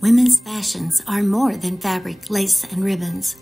Women's fashions are more than fabric, lace, and ribbons.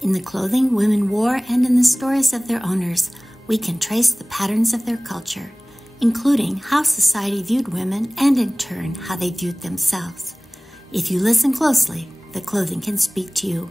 In the clothing women wore and in the stories of their owners, we can trace the patterns of their culture, including how society viewed women and in turn how they viewed themselves. If you listen closely, the clothing can speak to you.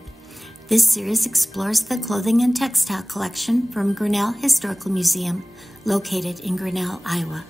This series explores the clothing and textile collection from Grinnell Historical Museum, located in Grinnell, Iowa.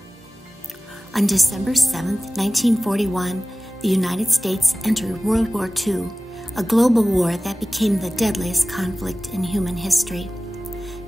On December 7, 1941, the United States entered World War II, a global war that became the deadliest conflict in human history.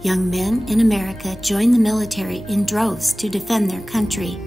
Young men in America joined the military in droves to defend their country.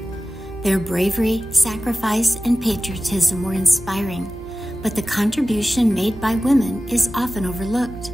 Their bravery, sacrifice, and patriotism were inspiring, but the contribution made by women is often overlooked.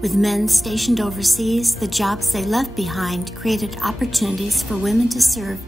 With men stationed overseas, the jobs they left behind created opportunities for women to serve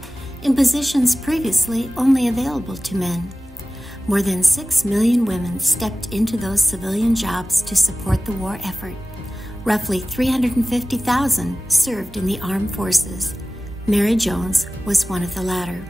in positions previously only available to men. More than 6 million women stepped into those civilian jobs to support the war effort. Roughly 350,000 served in the armed forces. Mary Jones was one of the latter.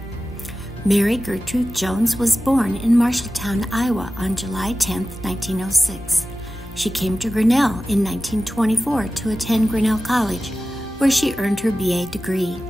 Mary Gertrude Jones was born in Marshalltown, Iowa on July 10, 1906. She came to Grinnell in 1924 to attend Grinnell College, where she earned her BA degree.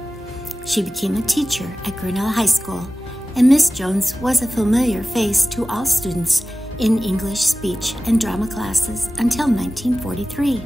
She became a teacher at Grinnell High School and Miss Jones was a familiar face to all students in English speech and drama classes until 1943.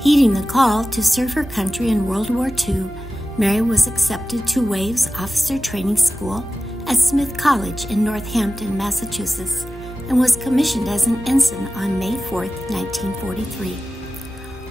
Heeding the call to serve her country in World War II, Mary was accepted to Waves Officer Training School at Smith College in Northampton, Massachusetts, and was commissioned as an ensign on May 4, 1943.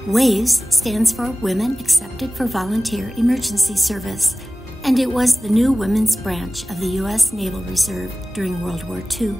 WAVES stands for Women Accepted for Volunteer Emergency Service and it was the new women's branch of the U.S. Naval Reserve during World War II.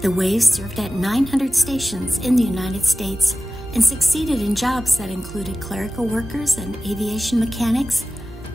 The Waves served at 900 stations in the United States and succeeded in jobs that included clerical workers and aviation mechanics,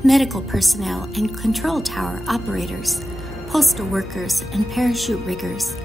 medical personnel and control tower operators, postal workers and parachute riggers,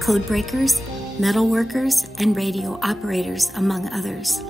code breakers, metal workers, and radio operators, among others.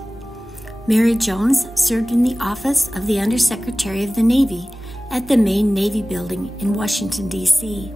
Mary Jones served in the office of the Undersecretary of the Navy at the main Navy building in Washington, D.C.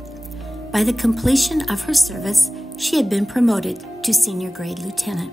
By the completion of her service, she had been promoted to senior grade lieutenant.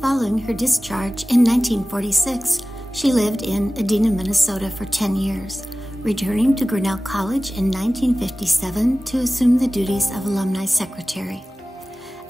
Following her discharge in 1946, she lived in Edina, Minnesota for 10 years, returning to Grinnell College in 1957 to assume the duties of alumni secretary.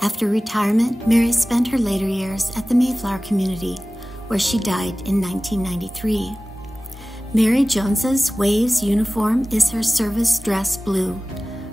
After retirement, Mary spent her later years at the Mayflower community, where she died in 1993. Mary Jones's Waves uniform is her service dress blue.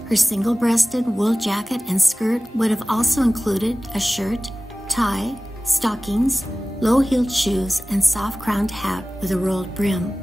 Her single breasted wool jacket and skirt would have also included a shirt, tie, stockings, low heeled shoes, and soft crowned hat with a rolled brim.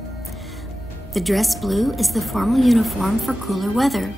The dress blue is the formal uniform for cooler weather.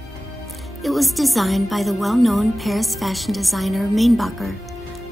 It was designed by the well known Paris fashion designer Mainbocher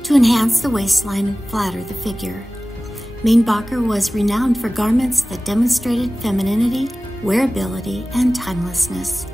to enhance the waistline and flatter the figure. Mainbocher was renowned for garments that demonstrated femininity, wearability, and timelessness.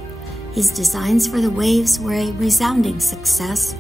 His designs for the Waves were a resounding success,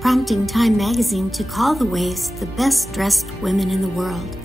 prompting Time magazine to call the Waves the best dressed women in the world.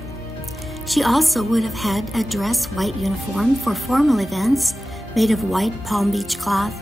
She also would have had a dress white uniform for formal events made of white Palm Beach cloth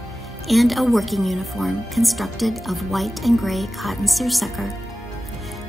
and a working uniform constructed of white and gray cotton seersucker.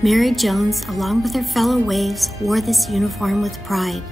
Mary Jones, along with her fellow Waves, wore this uniform with pride.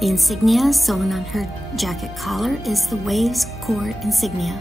The insignia sewn on her jacket collar is the Waves Corps insignia,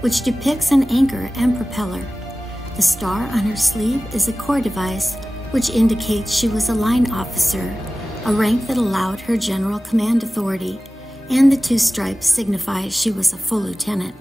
which depicts an anchor and propeller. The star on her sleeve is a Corps device, which indicates she was a line officer, a rank that allowed her general command authority, and the two stripes signify she was a full lieutenant.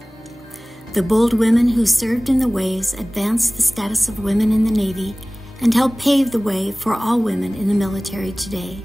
The bold women who served in the Waves advanced the status of women in the Navy and helped pave the way for all women in the military today.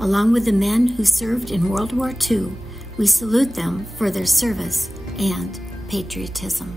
Along with the men who served in World War II, we salute them for their service and patriotism.